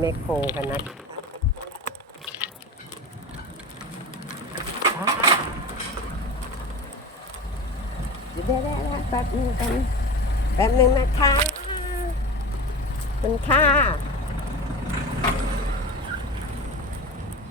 แมคโครกันนะเดี๋ยวได้แป๊บนึงกันแป๊บนึงนะคะคุณค่า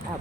ครับ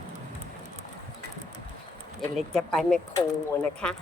เดี๋ยวเล็กจะไปแมคโครนะคะ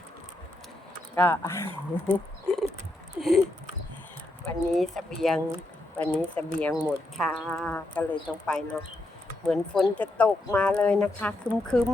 ก็ วันนี้เสบียง วันนี้เสบียงหมดค่ะ ก็เลยต้องไปเนาะเหมือนฝนจะตกมาเลยนะคะ คึมคึม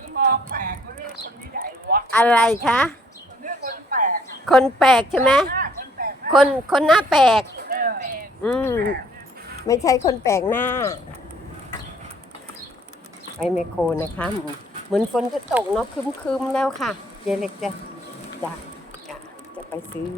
นี่มองแปลกเขาเรียกคนที่ไหนวะๆอะไรคะคนเรียกคนแปลกอะคนแปลกใช่ไหมหน้าคนแปลกหน้าคนคนหน้าแปลกเอออืม ไม่ใช่คนแปลกหน้า ไปแมคโครนะคะ เหมือนฝนจะตกเนาะคึมคึมๆแล้วค่ะ เจเล็กจะจะจะจะ ไปซื้อ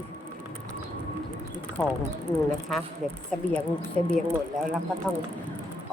ของอยู่นะคะเดี๋ยวเสบียงเสบียงหมดแล้วแล้วก็ต้อง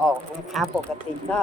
ออกนะคะ ปกติก็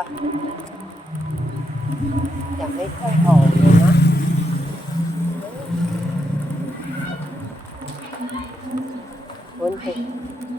จะไม่ค่อยออกเลยนะฝนตก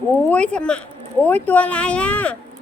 อุ้ยทำไมอุ้ยตัวอะไรอะ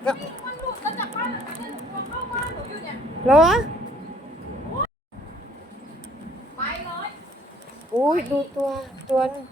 ก็มันหลุดมาจากบ้านหลังนั้นหนูเข้าบ้านหนูอยู่เนี่ยเหรอ ไปเลย อุ้ยดูตัวตัวนั้น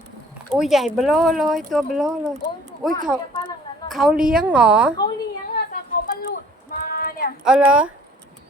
อุ้ยใหญ่เบลอเลยตัวเบลอเลย อุ๊ยเขาบ้านหลังนั้นน่ะเขาเลี้ยงเหรอเขาเลี้ยงอะแต่เขามันหลุดมาเนี่ยเอาเหรอ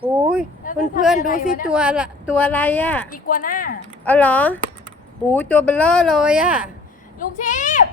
อุ้ยแล้วเพื่อนจะเพื่อนทำยังดูไงสิวะเนี่ยตัวละตัวอะไรอะอีกัวหน้าเอาเหรออุ้ยตัวเบลอเลยอะลุงชีพ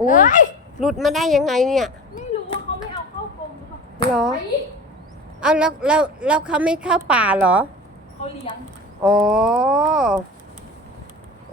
อุ้ยเฮ้ยหลุดมาได้ยังไงเนี่ย ไม่รู้ว่าเขาไม่เอาเข้ากรงหรือเปล่าเหรอไปเอาแล้วแล้วแล้วเขาไม่เข้าป่าเหรอเขาเลี้ยง อ๋อ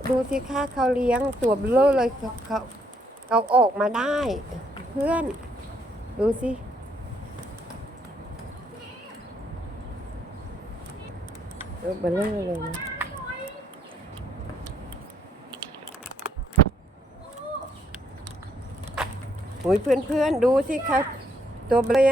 ดูสิค่าเขาเลี้ยงตัวเบลอเลยเขาเขาเขาออกมาได้ เพื่อน ดูสิตัวเบลอเลยนะโอ้ยเพื่อนเพื่อนดูสิครับตัวเบลอ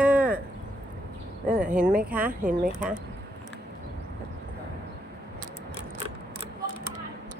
เออเห็นไหมคะ เห็นไหมคะ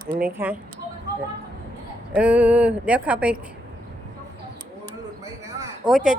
เห็นไหมคะ เออ เดี๋ยวเขาไป โอ้ยมันหลุดมาอีกแล้วอะโอ้ยจะ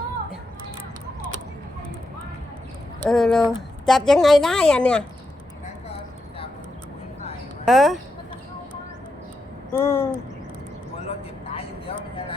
เออเลยจับยังไงได้อะเนี่ยนั่นก็จับมือถ่ายเออ อืมคนเราเจ็บตายอย่างเดียวไม่ใช่ไร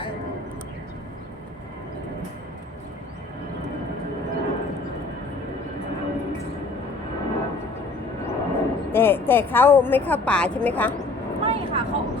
แต่แต่เขาไม่เข้าป่าใช่ไหมคะไม่ค่ะ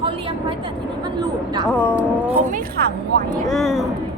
เขาเขาเลี้ยงไว้แต่ทีนี้มันหลุดอะอ๋อ เขาไม่ขังไว้อะอืม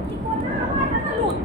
อีกัวหน้าบ้านนั้นน่ะหลุด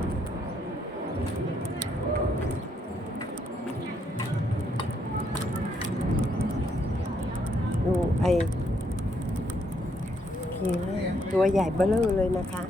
ดูไอโอเคตัวใหญ่เบ้อเร่อเลยนะคะ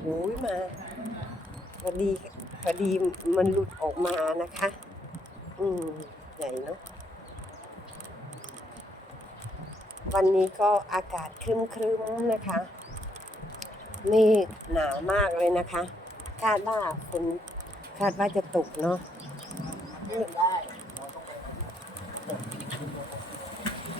โอ้ยมาพอดีพอดีมันหลุดออกมานะคะ อืมใหญ่เนาะ วันนี้ก็อากาศครึ้มๆนะคะ เมฆหนามากเลยนะคะ คาดว่าฝนคาดว่าจะตกเนาะได้เราต้องไป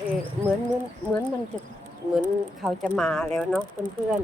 เออเหมือนเหมือนเหมือนมันจะเหมือนเขาจะมาแล้วเนาะเพื่อน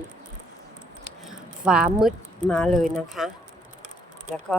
ๆฟ้ามืดมาเลยนะคะ แล้วก็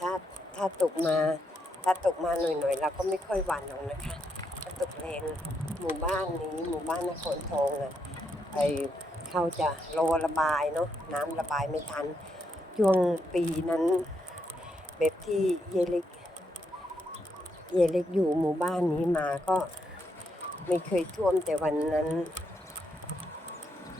ถ้าถ้าตกมา ถ้าตกมาหน่อยๆเราก็ไม่ค่อยหวั่นหรอกนะคะ ถ้าตกแรงหมู่บ้านนี้หมู่บ้านนครทองอะไอเขาจะรอระบายเนาะน้ำระบายไม่ทันช่วงปีนั้น แบบที่เยเล็กเยเล็กอยู่หมู่บ้านนี้มาก็ไม่เคยท่วมแต่วันนั้น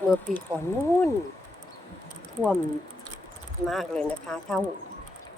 เมื่อปีก่อนนู่นท่วมมากเลยนะคะ เท่า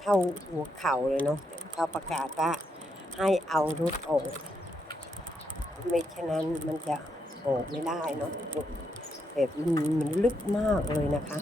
เท่าหัวเข่าเลยเนาะ เขาประกาศว่าให้เอารถออกไม่ฉะนั้นมันจะออกไม่ได้เนาะแบบมันมันลึกมากเลยนะคะ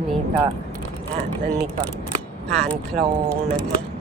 นนี้ก็อะอันนี้ก็ผ่านคลองนะคะ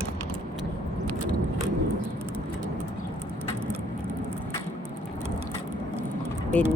เป็น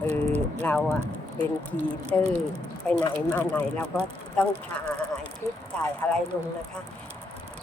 เออเราอะเป็นครีเตอร์ไปไหนมาไหนเราก็ต้องถ่ายคลิปถ่ายอะไรลงนะคะ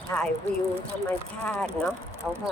ถ่ายวิวธรรมชาติเนาะเขาก็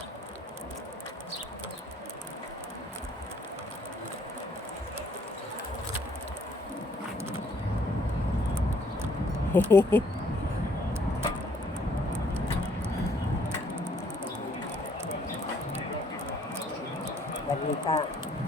วันนี้ ก็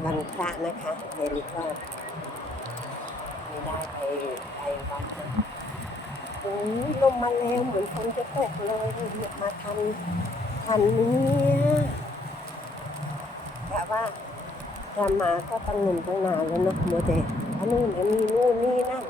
วันพระนะคะเดลิก็ไม่ได้ไปไปวัดนะโอ้ยลมมาแล้วเหมือนฝนจะตกเลยเนี่ยมาทันทันนี้แต่ว่าจะมาก็ตั้งหนุ่มตั้งนานแล้วเนาะโมัวแต่อันนู่นอันนี้นู่นนี่นั่น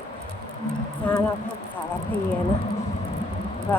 สาเรพัดสารเพนะก็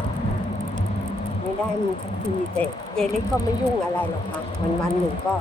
ไม่ได้มีสักทีแต่เยล็กก็ไม่ยุ่งอะไรหรอกค่ะวันวันหนึ่งก็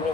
ไม่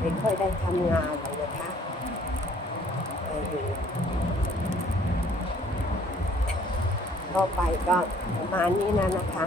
ไม่ค่อยได้ทำงานหรอกนะคะเออก็ไปก็ประมาณนี้นะนะคะ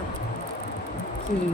ขี่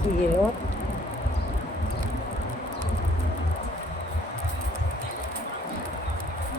ขี่รถ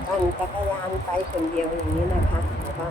ปั่นจักรยานไปคนเดียวอย่างนี้นะคะแล้วก็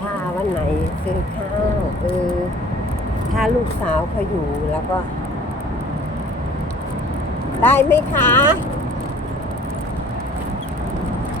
ถ้าวันไหนซื้อข้าวเออ ถ้าลูกสาวเขาอยู่แล้วก็ ได้ไหมคะ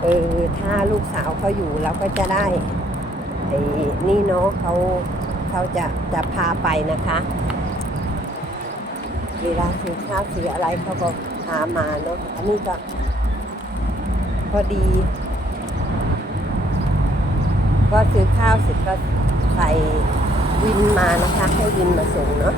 เออ ถ้าลูกสาวเขาอยู่เราก็จะได้ไอ้นี่เนาะเขาเขาจะจะพาไปนะคะเวลาซื้อข้าวซื้ออะไรเขาก็พามาเนาะอันนี้ก็พอดี ก็ซื้อข้าวเสร็จก็ใส่ วินมานะคะ ให้วินมาส่งเนาะ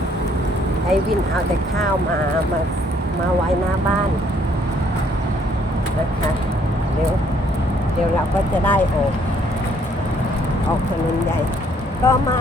ให้วินเอาแต่ข้าวมามามาไว้หน้าบ้านนะคะเดี๋ยวเดี๋ยวเราก็จะได้ออกออกถนนใหญ่ ก็มา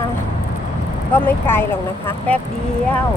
ก็ไม่ไกลหรอกนะคะ แป๊บเดียว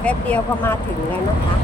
แป๊บเดียวก็มาถึงแล้วนะคะ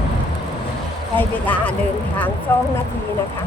ใช้เวลาเดินทางสองนาทีนะคะ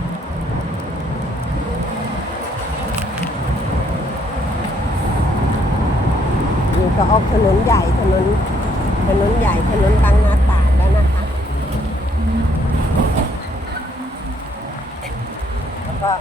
นี่ ก็ออกถนนใหญ่ถนนถนนใหญ่ถนนบางนาตราดแล้วนะคะ แล้วก็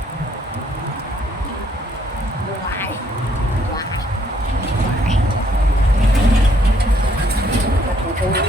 ดูวายวายวายมาถึงตรงนี้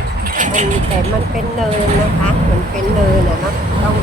มันแต่มันเป็นเนินนะคะ มันเป็นเนินอะเนาะต้อง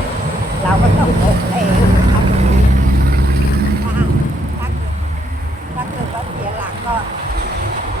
เราก็ต้องตกเองนะคะตรงนี้ถ้าถ้าเกิดถ้าเกิดว่าเสียหลักก็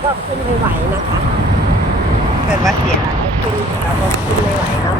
ก็ ขึ้นไม่ไหวนะคะ เกิดว่าเสียหลักก็ขึ้นเราก็ขึ้นไม่ไหวเนาะ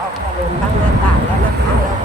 ออกถนนบ้างหน้าต่างแล้วนะคะแล้ว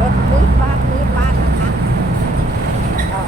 รถมืดบ้านมืดบ้านนะคะก็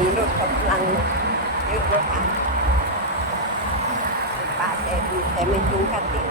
มีรถกำลังเยอะนะคะป้าแต่ดีแต่ไม่ถึงกับติด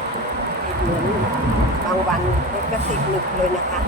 ติดเหมือนบางวันรถก็ติดหนึบเลยนะคะ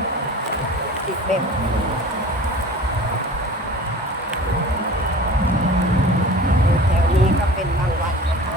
ติดแบบแถวนี้ก็เป็นบางวันนะคะ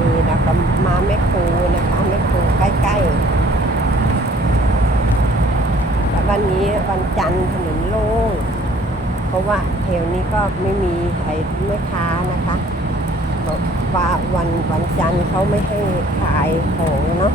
นี่เราก็มาแมคโครนะคะแมคโครใกล้ๆแล้ววันนี้วันจันทร์ถนนโล่ง เพราะว่าแถว นี้ก็ไม่มีไอ้แม่ค้านะคะบอกว่าวันวันจันทร์เขาไม่ให้ขายของเนาะ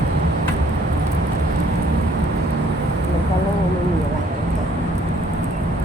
มันก็โล่งไม่มีอะไรค่ะ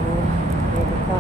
นี่เดี๋ยนี้ก็